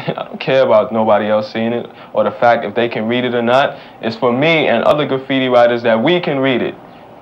I don't care about nobody else seeing it or the fact if they can read it or not. It's for me and other graffiti writers that we can read it.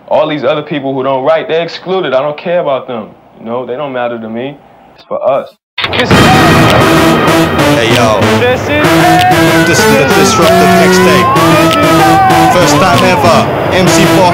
All these other people who don't write, they're excluded. I don't care about them. You know, they don't matter to me. It's for us. Hey yo, this is this is the disruptive mixtape. First time ever, MC for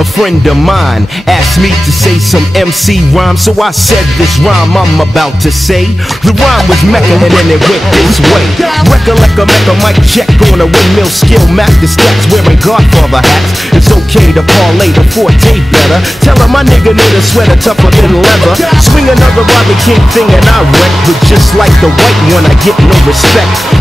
a friend of mine asked me to say some MC rhyme, so I said this rhyme I'm about to say. The rhyme was Mecca and then it went this way. Recollect a Mecca mic check on a windmill skill, map the steps wearing Godfather hats. It's okay to parlay the forte better. Tell him my nigga need a sweater tougher than leather. Swing another Bobby King thing and I wreck, but just like the white one, I get no respect.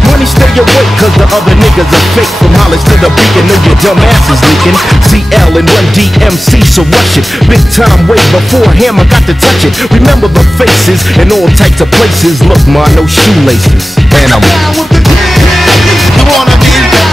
Money stay awake, cause the other niggas are fake. From Hollis to the beacon, know your dumb ass is leaking. CL and one DMC, so rush it. Big time way before him, I got to touch it. Remember the faces in all types of places. Look, ma, no shoelaces. And I'm down with the You wanna be? You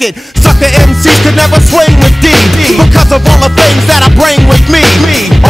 Check. Sucker MCs could never swing with D because of all the things that I bring with me.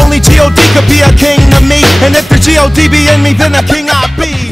Only G.O.D. could be a king to me. And if the G.O.D. be in me, then a king I be.